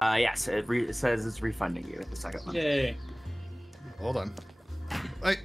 Uh, yes, it, re- it says it's refunding you the second one. Yay. Hold on. I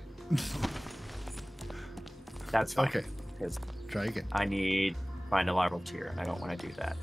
That's fine. okay. Try again. I need find a larval tier, and I don't want to do that.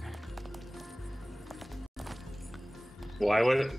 Why would it?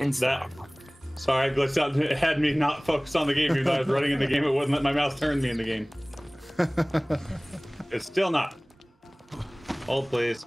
Instead, That. Sorry, I glitched out. It had me not focus on the game. Even though I was running in the game, it wouldn't let my mouse turn me in the game. It's still not. Hold, please.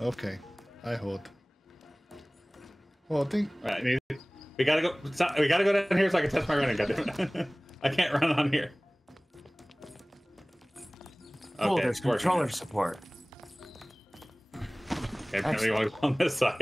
Okay. I hold. Holding. Right, need- we gotta go. stop- We gotta go down here so I can test my running. Goddammit. I can't run on here. cool. Okay, there's it's working. controller support. Okay, apparently you want to go on this side.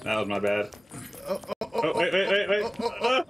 that was my bad. Oh, oh, oh, Oh, wait, wait, wait, wait. Ah.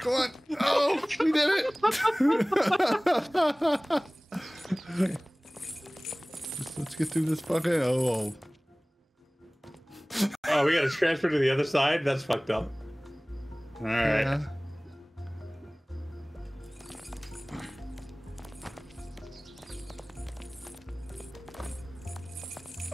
Come on. Oh, we did it. Let's get through this fucking. Oh, Oh, we gotta transfer to the other side? That's fucked up. Alright. yeah.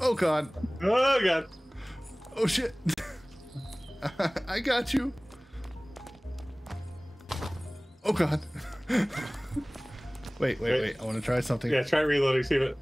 Oh god. Oh, God. Oh shit. I got you. Oh god. wait, wait, Wait. wait. I want to try something. Yeah, try reloading, see it.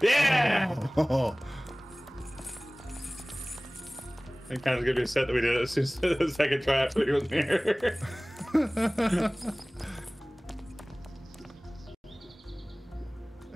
Yeah! Oh, I kind of gonna be upset that we did it as soon as the second try after he was here.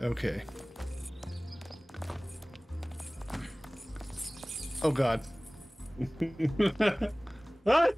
okay. Oh god. what?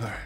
Alright.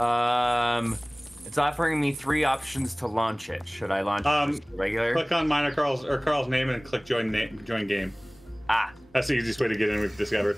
Um, it's offering me three options to launch it. Should I launch Um, just regular? Click on mine or Carl's or Carl's name and click join name join game. Ah, That's the easiest way to get in. We've discovered.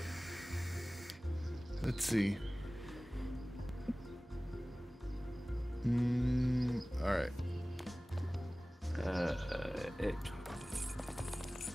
Let's see.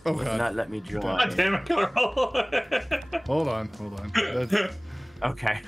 Oh would god. not let me draw. God damn it, Carl. Hold on, hold on. That's, Okay.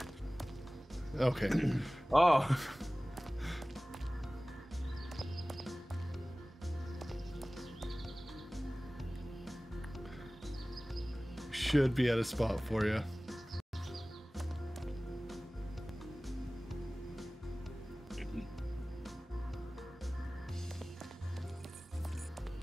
okay. Oh, Should be at a spot for you.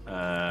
um,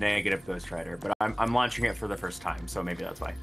negative Ghost Rider, but I'm I'm launching it for the first time, so maybe that's why.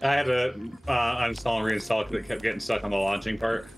I had to uh, uninstall and reinstall because it kept getting stuck on the launching part.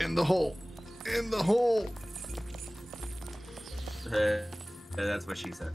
In the hole. In the hole. Uh, that's what she said.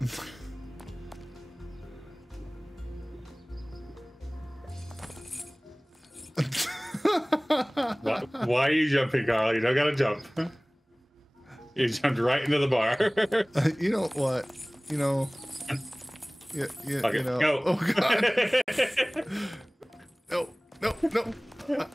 Why, are you jumping, Carl? You don't gotta jump. You jumped right into the bar. you know what? You know. Yeah, yeah, Fuck you know. go. Oh god. no, no, no.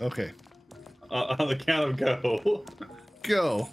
okay, Uh, on the count of go. go.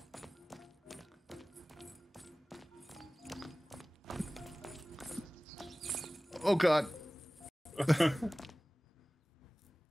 Oh god.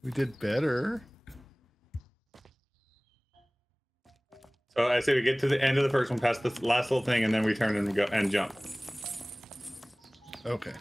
We did better. So I say we get to the end of the first one, past this last little thing, and then we turn and go and jump. Okay.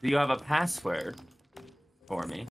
Do you have a password for me?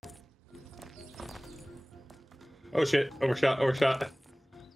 Oh shit! Overshot! Overshot!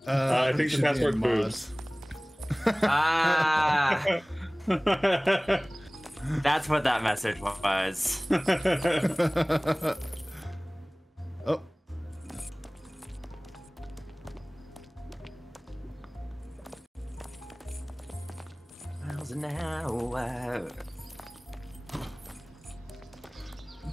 Uh, I think the should be in password mods. Ah, that's what that message was. oh. Miles an hour.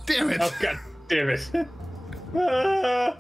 Damn it! oh god damn it! Ah.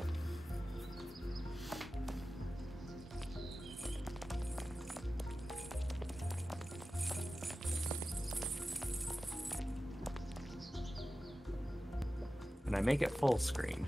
I make it full screen?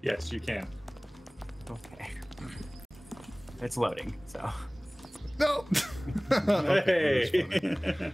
Yes, you can. Okay. It's loading, so. No. Hey.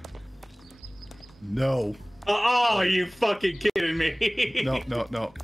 no. oh, you fucking kidding me? No, no, no.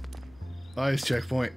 Nice checkpoint.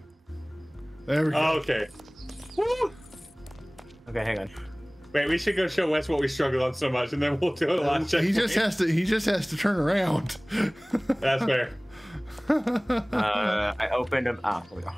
There we go. Oh, okay. Woo! Okay, hang on. Wait, we should go show Wes what we struggled on so much, and then we'll do a last checkpoint. he just has to. He just has to turn around. That's fair. Uh, I opened them. Ah, there we go.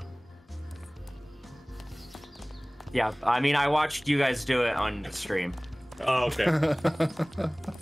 Yeah, I mean, I watched you guys do it on stream, Oh, okay.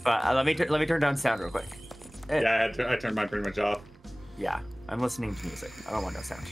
but uh, let me tur- let me turn down sound real quick. Eh, Yeah, I, had to, I turned mine pretty much off. yeah, I'm listening to music. I don't want no sound.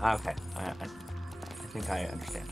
Ah, Okay, I, I, I think I understand.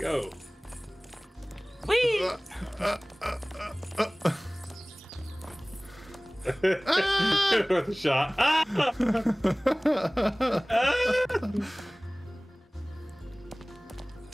Go. Whee! Worth a shot. Ah!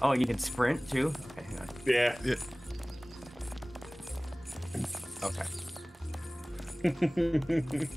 Oh, you can sprint too. Okay, hang on. Yeah. Yeah. Okay.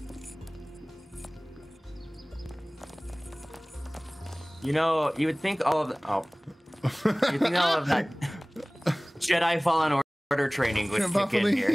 You know, you would think all of the, oh, you think all of that Jedi Fallen Order training would kick in here.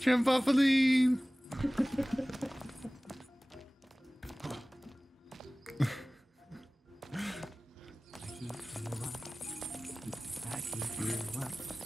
Trampoline. Trampoline.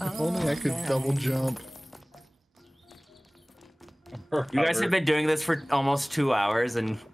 If oh, only I could double jump. You guys have been doing this for almost two hours, and you're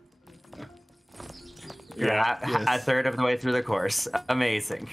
Yeah. a, yes. a third of the way through the course. Amazing.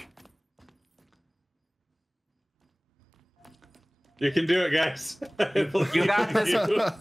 You can do it, guys. You got this.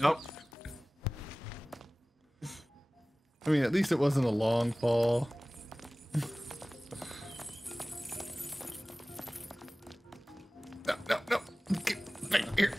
Nope. I mean, at least it wasn't a long fall. no, no, no. Get back here.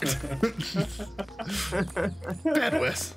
Bad Wes.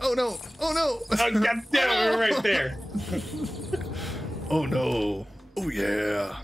Oh no! Oh no! Oh, God damn it, we're right there. Oh no! Oh yeah!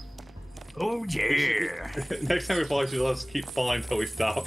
Oh yeah. Next time we fall, actually, let's keep falling until we stop.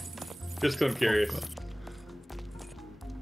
Just 'cause I'm curious.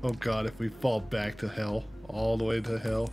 Oh god, oh, if we fall back to hell, all the way to hell.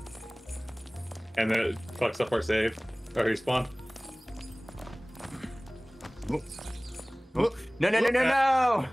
And then it fucks up our save. Or respawn. No, no, no, no, no!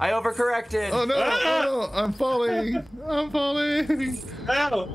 I overcorrected. Oh no! Ah! Oh no! I'm falling! I'm falling! Ow!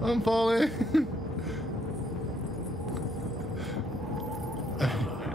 I'm falling!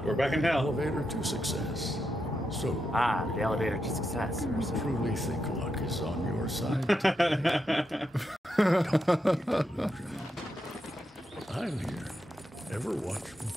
We're back in hell. elevator to success. So, Ah, the elevator to success. you truly think luck is on your side? I'm here, ever watchful,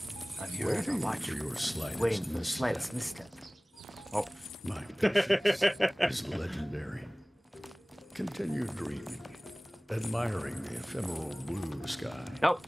I'm here to waiting watch for your slightest Waiting for the misstep. slightest misstep. Oh, My patience is legendary. Continue dreaming, admiring the ephemeral blue sky, nope.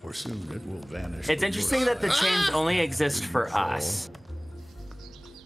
for soon it will vanish. It's interesting that the chains only exist for us.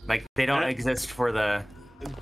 Like they don't Huh? exist for the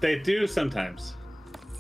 They do sometimes.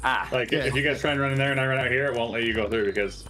Ah Like, Yeah. if you guys try and run in there and I run out here, it won't let you go through because.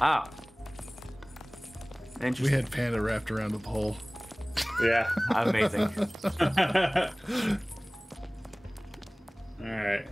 oh. we had Panda wrapped around the pole. Yeah. Amazing. Alright.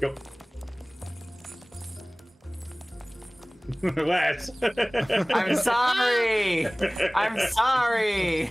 Go. Let's. I'm sorry. I'm sorry.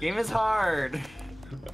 Game is hard.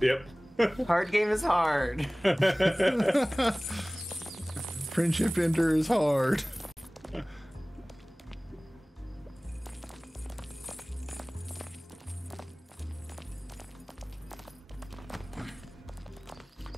Yep. Hard game is hard. Friendship ender is hard.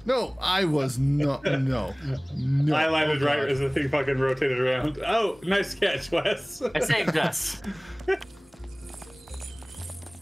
No, I was not. No, no. I landed right as the thing fucking rotated around. Oh, nice catch, Wes. I saved us.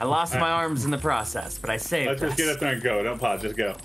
I lost my arms in the process, but I saved Let's just us. get up there and go. Don't pause, just go.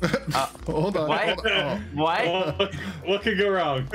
Hold on. What? Hold on. Oh, What? what, what could go wrong?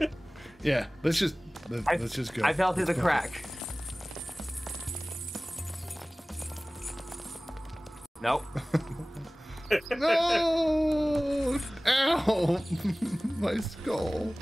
yeah, let's just let, I, us just go. I fell through the Let's go. crack. Nope. No! Ow! My skull.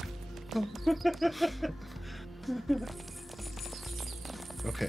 okay.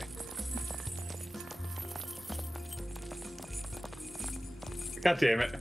God damn it.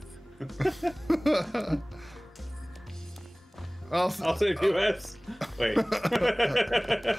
I'll, I'll save you, S. Wait.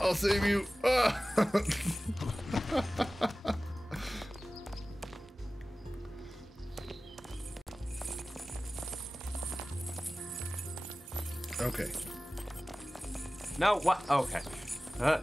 I'll save you. Okay. No, what? Okay. Uh,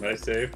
nice save.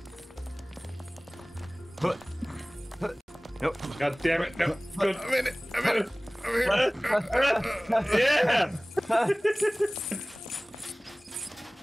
God damn it. No. Good. I'm in it. I'm in it. I'm here. yeah!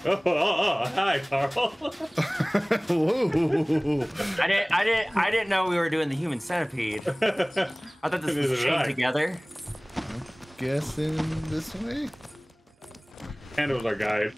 oh, oh, oh, hi, Carl. Whoa. I didn't. I didn't. I didn't know we were doing the human centipede. I thought this Neither was did chained I. together. Guessing this way? Handles our guide.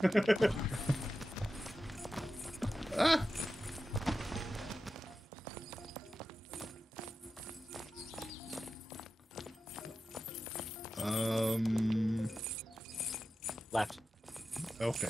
Um. Left. Okay.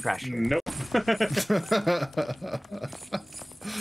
Crash. nope.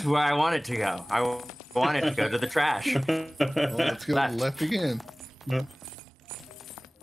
Where I wanted to go. I w- wanted to go to the trash. Well, let's go Left. left, again.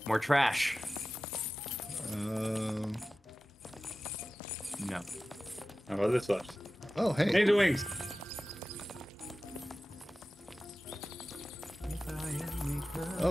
More trash. Um. No. How about this left? Oh, hey. Angel wings.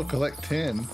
Collect 10.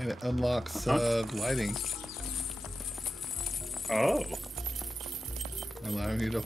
And it unlocks uh, gliding, Oh. allowing you to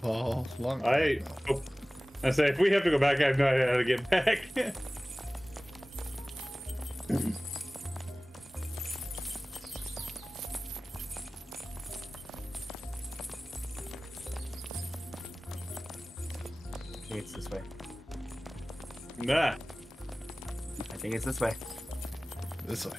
fall long. I. Oh. I say, if we have to go back, I have no idea how to get back. It's this way. nah. I think it's this way. This way.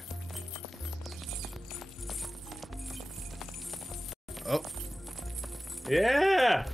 Oh, Yeah.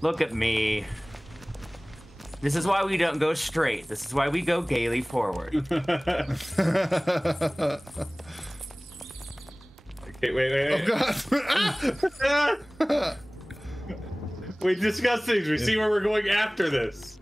Look at me. This is why we don't go straight. This is why we go gaily forward. Okay, wait, wait, wait. oh wait. God! Ah! we discussed things. We see where we're going after this.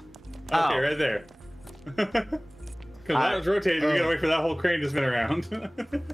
Okay, Oh. right there. Because that was rotating. We gotta oh. wait for that whole crane to spin around.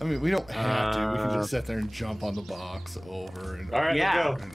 I mean, we don't have to. We can Uh, just sit there and jump on the box over and All right, Yeah. let's uh,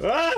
go. Ah!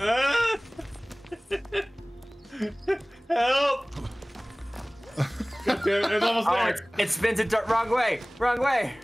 Ah! Help! God it's almost Oh, there. it's, it spins it the wrong way. Wrong way.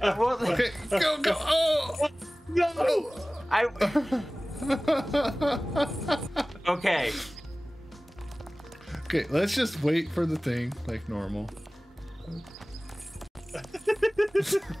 Well, Okay, go, go! Oh! No! I. Okay. Okay, let's just wait for the thing like normal.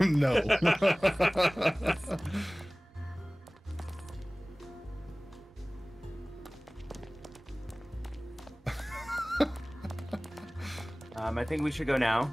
no. Um, I think we should go now.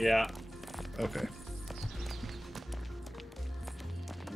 Yeah. okay.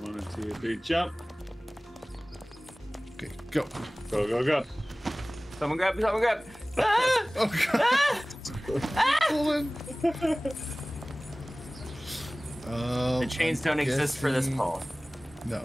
One, two, three, jump. Okay, go. Go, go, go. Someone grab. Someone grab. Ah! Oh god. Ah! Pulling. Um, The chains I'm don't exist for this pole. No.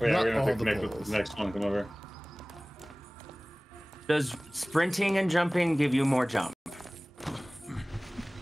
Oh, yeah, Not we're gonna all have to connect with the next one. Come over. Does sprinting and jumping give you more jump?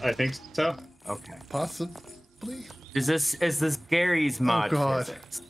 I think so. Okay. Possibly. Is this is this Garry's Mod Oh, God. physics?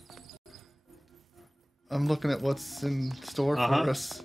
I'm looking at what's in store Uh-huh. for us.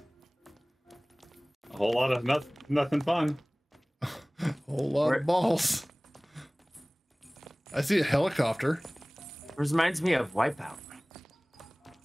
A whole lot of nothing, nothing fun. a Whole lot Where- of balls. I see a helicopter. Reminds me of Wipeout.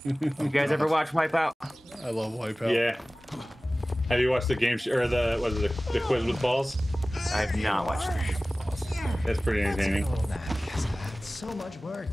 You guys ever watch Wipeout? I love Wipeout. Yeah. Have you watched the game sh- or the what is it, the, the quiz with balls? I have not watched that. That's pretty entertaining. So much work.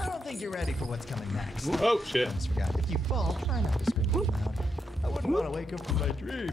I don't think you're ready for what's coming next. Oh shit. If you fall, try not to scream too loud. I wouldn't want to wake up from my dream.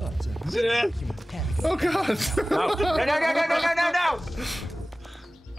Oh, yeah. oh god! no, no, no, no, no, no, no, no!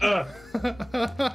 Uh.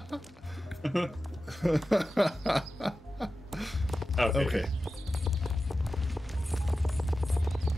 Oh, okay. okay.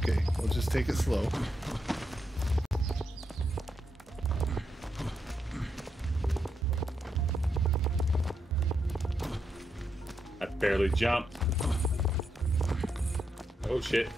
Okay, we'll just take it slow. Barely jump. Oh shit!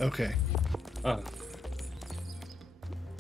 Okay. Oh,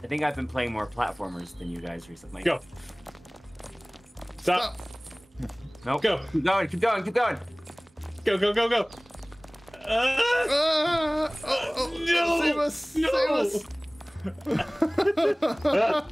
I think I've been playing more platformers than you guys recently. go! Stop! Nope. Go. Keep going, keep going, keep going. Go! Go! Go! Go! Uh, Ah! oh, oh, no! Save us! No! Save us!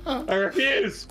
I refuse!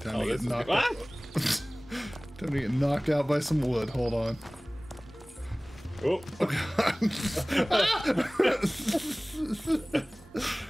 Time Oh, to get knocked out. Time to get knocked out by some wood. Hold on. Oh, oh It's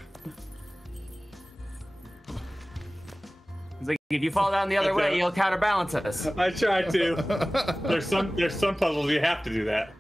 like if you fall down the other way, you'll counterbalance us. I tried to. There's some there's some puzzles you have to do that.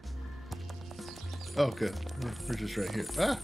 Oh, good. We're, we're just right here. Ah!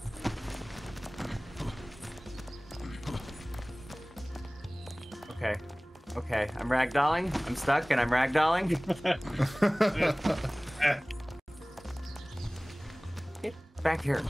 Okay. Okay, I'm ragdolling. I'm stuck and I'm ragdolling. Get back here.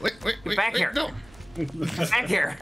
Wait, wait, wait. back wait, here. No! Get back here.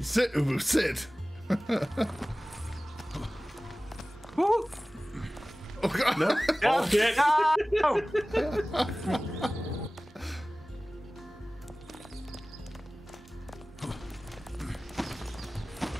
Sit, Ubu, sit! Oh, God. No, Oh, shit. no!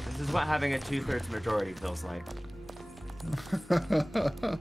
This is what having a two-thirds majority feels like.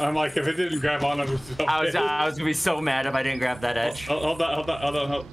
I'm like, if it didn't grab on, I was. So I was, pissed. I was gonna be so mad if I didn't grab that edge. Hold, hold on, hold that, hold on, hold.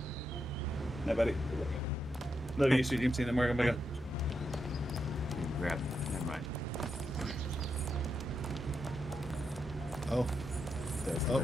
No, buddy. Love you, sweet Jimmy. I'm working, I'm Grab. Never mind. Oh. Oh.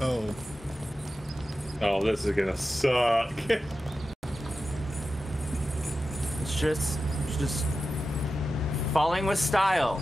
Oh. Oh, this is gonna suck. It's just, just falling with style.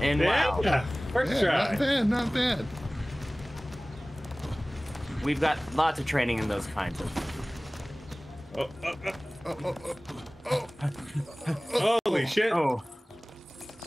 And wow, yeah, first Yeah, try. not bad, not bad. we've got lots of training in those kinds of. Oh, oh, oh. Oh, oh, oh, Holy shit! Oh,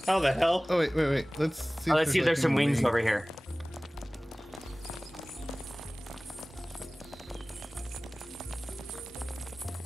How the hell? oh, wait, wait, wait. Let's see. oh let's see if there's like some wings wing. over here.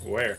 Where?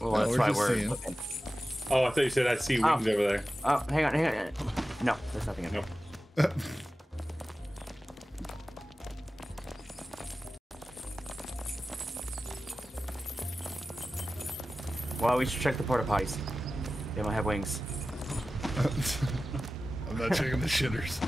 Well, No, that's we're why just we're seeing. looking. Oh, I thought you said I see Oh. wings over there. Oh, hang on, hang on. No, there's nothing in there. Nope. Well, we should check the porta potties. They might have wings. I'm not checking the shitters.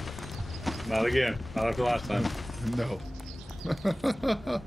Not again. Not after last time. No. How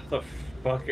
the fuck?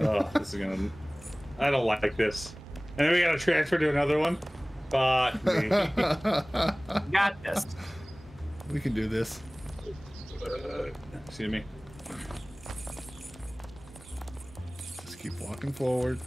Oh, this is gonna. I don't like this. And then we gotta transfer to another one. Fuck me. Got this. we can do this. Excuse me. Just keep walking forward.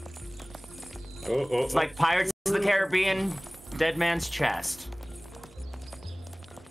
Oh, oh, oh, It's like Pirates of the Caribbean, Dead Man's Chest.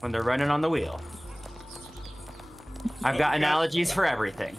When they're running on the wheel. I've got Okay. analogies for everything.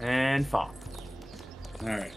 And fall. All right.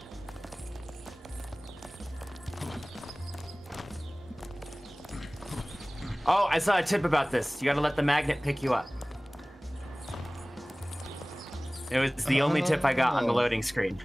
Oh, I saw a tip about this. You gotta let the magnet pick you up. It was the only tip I got on the Oh. loading screen.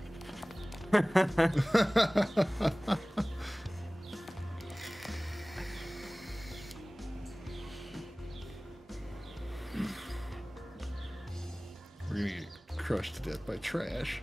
crushed to death by trash.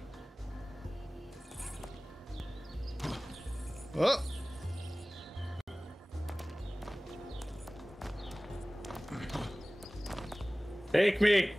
Oh! Take me.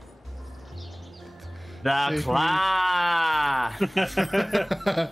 The claw.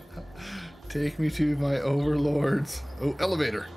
Take me to my overlords. Oh, elevator.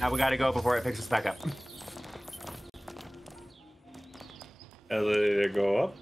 Now we gotta go before it picks us back up. Elevator go up.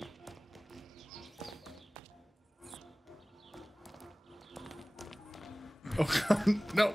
Oh god, no.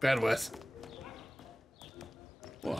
Bad Wes. What?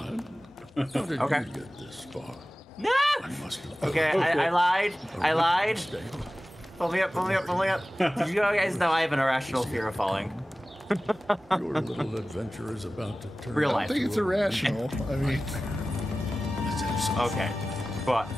How did Okay. you get this far? No. I must have Okay, I, I lied. I lied. Pull me up, pull me up, pull me up. Did you guys know I have an irrational fear of falling? Your little adventure is about to turn Real out I think it's irrational. I mean, Let's have some Okay, but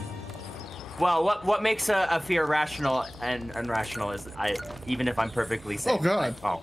well, what what makes a, a fear rational and irrational is I even if I'm perfectly safe. oh god. Oh,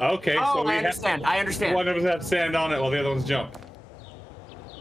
Okay, oh, so we I have- understand. I understand. One of us have to stand on it while the other ones jump.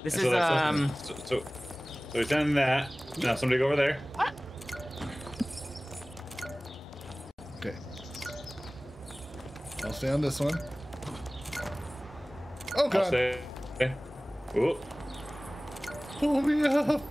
This So is that's um. so, so, so we send that. Now somebody go over there. Okay. I'll stay on this one. Oh I'll god. stay. Ooh. Pull me up.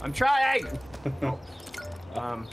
I'm trying. um.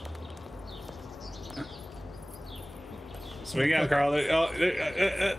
Swing out, Carl. Oh, uh, uh, uh.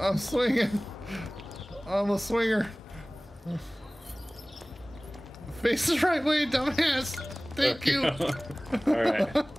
I'm swinging. I'm a swinger. Face the right way, dumbass. Thank you. All right.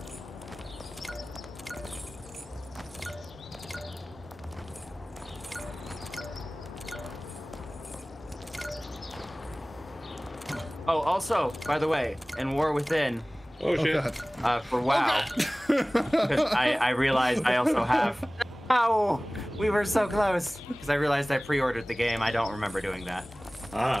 Oh, also, by the way, in War Within, Oh Oh shit. god. uh, for WoW, 'cause I I realized I also have. Ow! We were so close. Because I realized I pre-ordered the game. I don't remember doing that. Ah.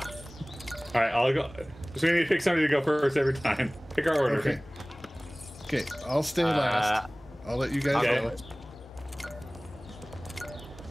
All right, I'll go. So we need to pick somebody to go first every time. Pick our order. Okay. Okay, I'll stay Uh, last. I'll let you guys Okay. go.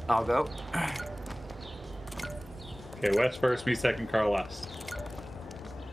I'll go. Okay, Wes first, me second, Carl last.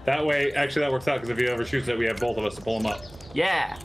That way, actually, that works out because if he ever shoots it, we have both of us to pull him up. Yeah.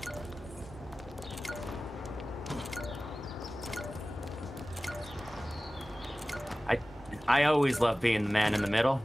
I I always love being the man in the middle.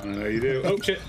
I know you do. Oh shit.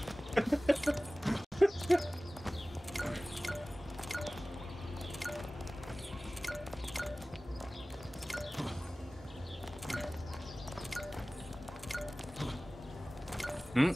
Hmm?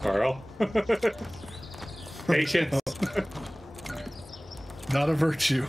Carl. Patience. Not a virtue.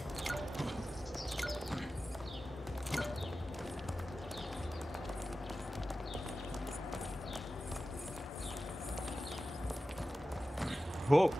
Oh.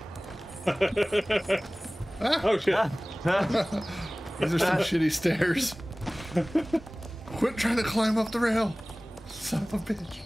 Oh shit. These are some shitty stairs. Quit trying to climb up the rail. Son of a bitch.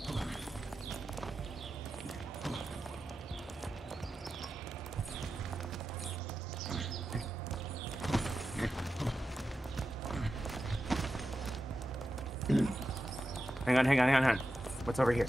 Hang on, hang on, hang on, hang on. What's over here?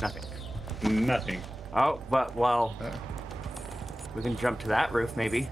Nothing. Nothing. Oh, but well, Uh, we can jump to that roof maybe.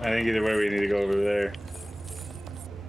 I think either way we need to go over there.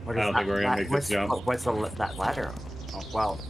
I don't that think we're gonna make this what's, jump. oh, What's the, that ladder? Oh, well.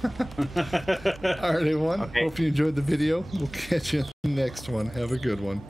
Alright, everyone. Okay. Hope you enjoyed the video. We'll catch you next one. Have a good one.